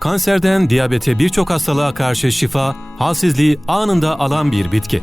Kanserden diyabete birçok hastalığa karşı şifa, halsizliği anında alan bir bitki.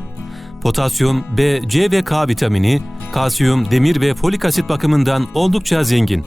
Potasyum, B, C ve K vitamini, kalsiyum, demir ve folik asit bakımından oldukça zengin.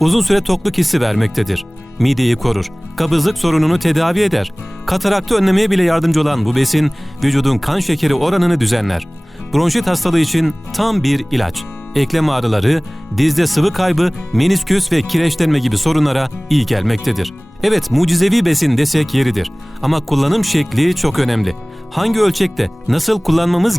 Uzun süre tokluk hissi vermektedir. Mideyi korur, kabızlık sorununu tedavi eder. Kataraktı önlemeye bile yardımcı olan bu besin, vücudun kan şekeri oranını düzenler. Bronşit hastalığı için tam bir ilaç. Eklem ağrıları, dizde sıvı kaybı, menisküs ve kireçlenme gibi sorunlara iyi gelmektedir. Evet mucizevi besin desek yeridir ama kullanım şekli çok önemli. Hangi ölçekte nasıl kullanmamız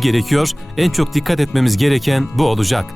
gerekiyor en çok dikkat etmemiz gereken bu olacak.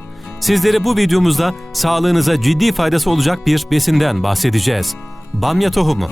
Sizlere bu videomuzda sağlığınıza ciddi faydası olacak bir besinden bahsedeceğiz. Bamya tohumu.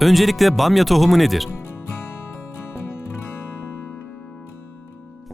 Öncelikle bamya tohumu nedir?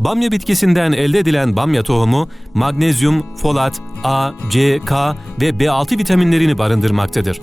Bamya bitkisinden elde edilen bamya tohumu magnezyum, folat, A, C, K ve B6 vitaminlerini barındırmaktadır.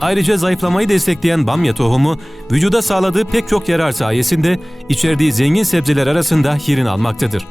Ayrıca zayıflamayı destekleyen bamya tohumu vücuda sağladığı pek çok yarar sayesinde içerdiği zengin sebzeler arasında yerini almaktadır.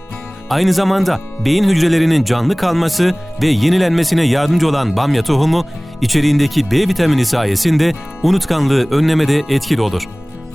Aynı zamanda beyin hücrelerinin canlı kalması ve yenilenmesine yardımcı olan bamya tohumu içeriğindeki B vitamini sayesinde unutkanlığı önlemede etkili olur.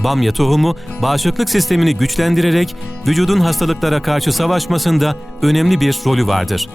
Bamya tohumu bağışıklık sistemini güçlendirerek vücudun hastalıklara karşı savaşmasında önemli bir rolü vardır.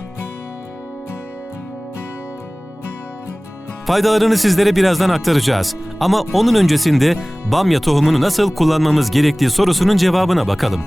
Faydalarını sizlere birazdan aktaracağız. Ama onun öncesinde bamya tohumunu nasıl kullanmamız gerektiği sorusunun cevabına bakalım.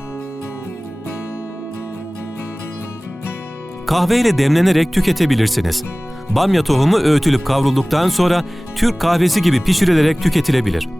Kahveyle demlenerek tüketebilirsiniz. Bamya tohumu öğütülüp kavrulduktan sonra Türk kahvesi gibi pişirilerek tüketilebilir.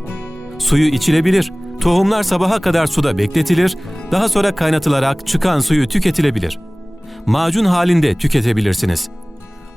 Suyu içilebilir. Tohumlar sabaha kadar suda bekletilir, daha sonra kaynatılarak çıkan suyu tüketilebilir. Macun halinde tüketebilirsiniz.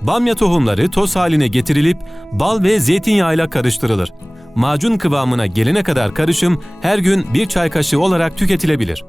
Bamya tohumları toz haline getirilip bal ve zeytinyağıyla karıştırılır. Macun kıvamına gelene kadar karışım her gün bir çay kaşığı olarak tüketilebilir.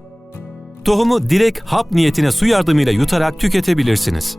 Tohumu direkt hap niyetine su yardımıyla yutarak tüketebilirsiniz.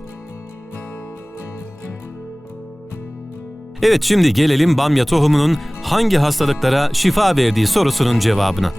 Evet şimdi gelelim bamya tohumunun hangi hastalıklara şifa verdiği sorusunun cevabına.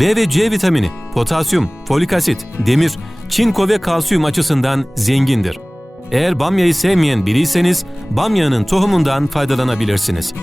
B ve C vitamini, potasyum, folik asit, demir, çinko ve kalsiyum açısından zengindir. Eğer bamyayı sevmeyen biriyseniz bamyanın tohumundan faydalanabilirsiniz.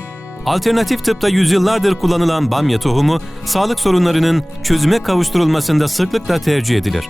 Alternatif tıpta yüzyıllardır kullanılan bamya tohumu sağlık sorunlarının çözüme kavuşturulmasında sıklıkla tercih edilir.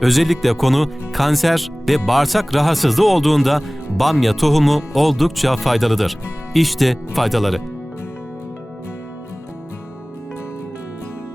Özellikle konu kanser ve bağırsak rahatsızlığı olduğunda bamya tohumu oldukça faydalıdır. İşte faydaları.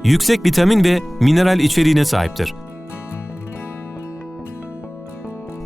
Yüksek vitamin ve mineral içeriğine sahiptir.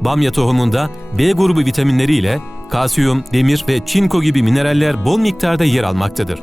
Bamya tohumunda B grubu vitaminleri ile kalsiyum, demir ve çinko gibi mineraller bol miktarda yer almaktadır.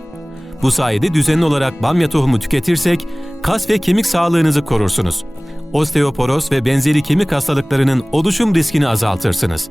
Bu sayede düzenli olarak bamya tohumu tüketirsek kas ve kemik sağlığınızı korursunuz. Osteoporoz ve benzeri kemik hastalıklarının oluşum riskini azaltırsınız.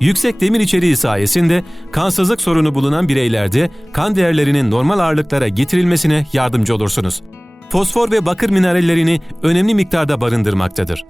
Yüksek demir içeriği sayesinde kansızlık sorunu bulunan bireylerde kan değerlerinin normal ağırlıklara getirilmesine yardımcı olursunuz. Fosfor ve bakır minerallerini önemli miktarda barındırmaktadır.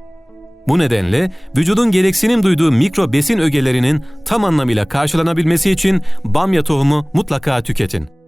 Bu nedenle vücudun gereksinim duyduğu mikro besin ögelerinin tam anlamıyla karşılanabilmesi için bamya tohumu mutlaka tüketin.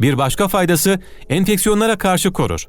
Bir başka faydası enfeksiyonlara karşı korur.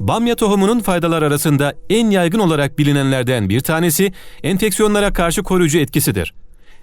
Bamya tohumunun faydalar arasında en yaygın olarak bilinenlerden bir tanesi enfeksiyonlara karşı koruyucu etkisidir.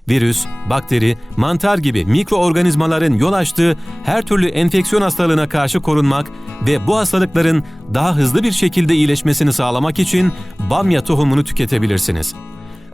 Virüs, bakteri, mantar gibi mikroorganizmaların yol açtığı her türlü enfeksiyon hastalığına karşı korunmak ve bu hastalıkların daha hızlı bir şekilde iyileşmesini sağlamak için bamya tohumunu tüketebilirsiniz.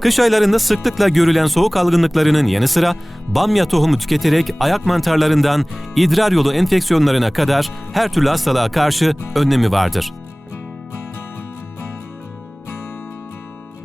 Kış aylarında sıklıkla görülen soğuk algınlıklarının yanı sıra bamya tohumu tüketerek ayak mantarlarından idrar yolu enfeksiyonlarına kadar her türlü hastalığa karşı önlemi vardır.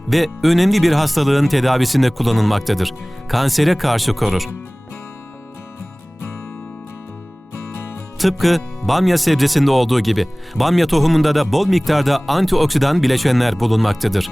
Ve önemli bir hastalığın tedavisinde kullanılmaktadır. Kansere karşı korur. Tıpkı bamya sebzesinde olduğu gibi bamya tohumunda da bol miktarda antioksidan bileşenler bulunmaktadır.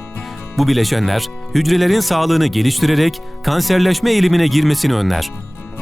Bu bileşenler hücrelerin sağlığını geliştirerek kanserleşme eğilimine girmesini önler.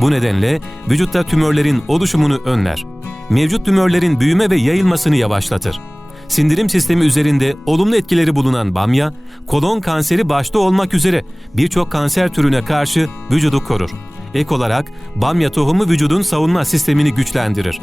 Bu nedenle vücutta tümörlerin oluşumunu önler. Mevcut tümörlerin büyüme ve yayılmasını yavaşlatır. Sindirim sistemi üzerinde olumlu etkileri bulunan bamya, kolon kanseri başta olmak üzere birçok kanser türüne karşı vücudu korur. Ek olarak bamya tohumu vücudun savunma sistemini güçlendirir.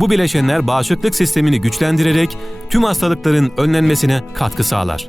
Bu bileşenler bağışıklık sistemini güçlendirerek tüm hastalıkların önlenmesine katkı sağlar.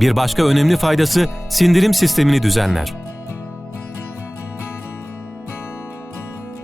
Bir başka önemli faydası sindirim sistemini düzenler.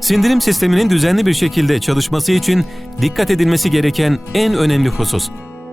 Sindirim sisteminin düzenli bir şekilde çalışması için dikkat edilmesi gereken en önemli husus,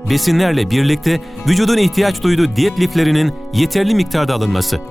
besinlerle birlikte vücudun ihtiyaç duyduğu diyet liflerinin yeterli miktarda alınması.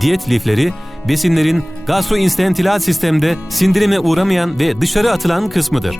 Diyet lifleri, besinlerin gastrointestinal sistemde sindirime uğramayan ve dışarı atılan kısmıdır.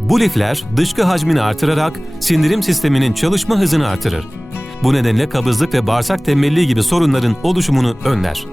Bu lifler dışkı hacmini artırarak sindirim sisteminin çalışma hızını artırır. Bu nedenle kabızlık ve bağırsak tembelliği gibi sorunların oluşumunu önler.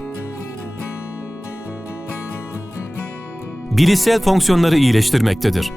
Bilişsel fonksiyonları iyileştirmektedir.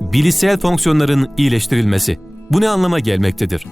Bilişsel fonksiyonların iyileştirilmesi. Bu ne anlama gelmektedir?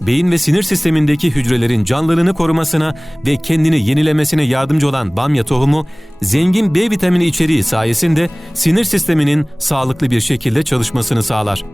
Beyin ve sinir sistemindeki hücrelerin canlılığını korumasına ve kendini yenilemesine yardımcı olan bamya tohumu, zengin B vitamini içeriği sayesinde sinir sisteminin sağlıklı bir şekilde çalışmasını sağlar.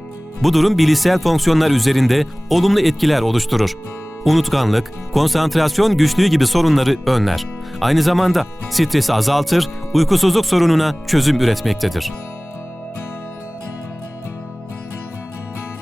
Bu durum bilişsel fonksiyonlar üzerinde olumlu etkiler oluşturur. Unutkanlık, konsantrasyon güçlüğü gibi sorunları önler. Aynı zamanda stresi azaltır, uykusuzluk sorununa çözüm üretmektedir.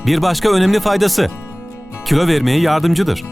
Bir başka önemli faydası, kilo vermeye yardımcıdır.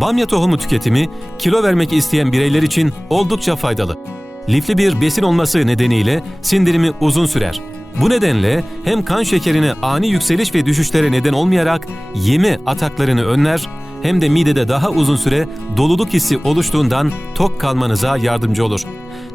Bamya tohumu tüketimi kilo vermek isteyen bireyler için oldukça faydalı. Lifli bir besin olması nedeniyle sindirimi uzun sürer. Bu nedenle hem kan şekerine ani yükseliş ve düşüşlere neden olmayarak yeme ataklarını önler hem de midede daha uzun süre doluluk hissi oluştuğundan tok kalmanıza yardımcı olur.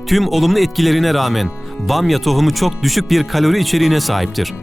Tüm olumlu etkilerine rağmen bamya tohumu çok düşük bir kalori içeriğine sahiptir.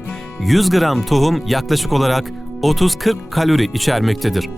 100 gram tohum yaklaşık olarak 30-40 kalori içermektedir.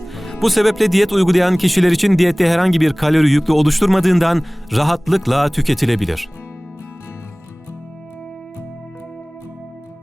Bu sebeple diyet uygulayan kişiler için diyette herhangi bir kalori yüklü oluşturmadığından rahatlıkla tüketilebilir.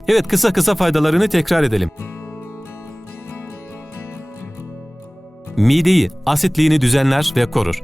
Evet kısa kısa faydalarını tekrar edelim. Mideyi, asitliğini düzenler ve korur.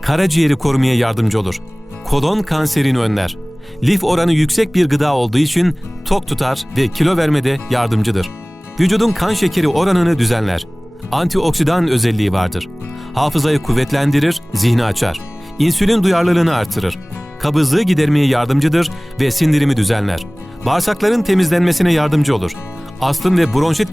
Karaciğeri korumaya yardımcı olur. Kolon kanserini önler. Lif oranı yüksek bir gıda olduğu için tok tutar ve kilo vermede yardımcıdır. Vücudun kan şekeri oranını düzenler. Antioksidan özelliği vardır. Hafızayı kuvvetlendirir, zihni açar. İnsülin duyarlılığını artırır. Kabızlığı gidermeye yardımcıdır ve sindirimi düzenler. Bağırsakların temizlenmesine yardımcı olur. Astım ve bronşit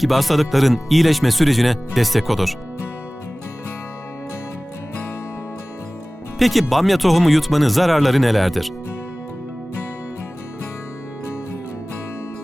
gibi hastalıkların iyileşme sürecine destek olur. Peki bamya tohumu yutmanın zararları nelerdir?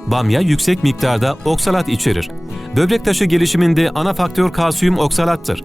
Bamya yüksek miktarda oksalat içerir. Böbrek taşı gelişiminde ana faktör kalsiyum oksalattır.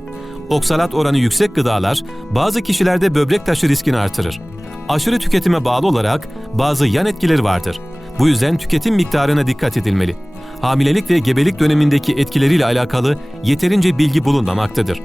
Oksalat oranı yüksek gıdalar bazı kişilerde böbrek taşı riskini artırır. Aşırı tüketime bağlı olarak bazı yan etkileri vardır. Bu yüzden tüketim miktarına dikkat edilmeli. Hamilelik ve gebelik dönemindeki etkileriyle alakalı yeterince bilgi bulunmamaktadır.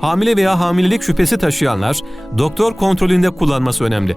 Hamile veya hamilelik şüphesi taşıyanlar doktor kontrolünde kullanması önemli.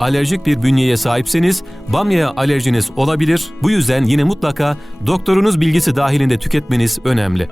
Alerjik bir bünyeye sahipseniz bamyaya alerjiniz olabilir. Bu yüzden yine mutlaka doktorunuz bilgisi dahilinde tüketmeniz önemli.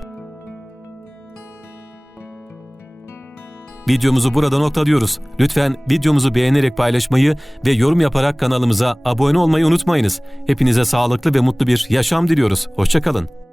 Videomuzu burada noktalıyoruz. Lütfen videomuzu beğenerek paylaşmayı ve yorum yaparak kanalımıza abone olmayı unutmayınız. Hepinize sağlıklı ve mutlu bir yaşam diliyoruz. Hoşçakalın.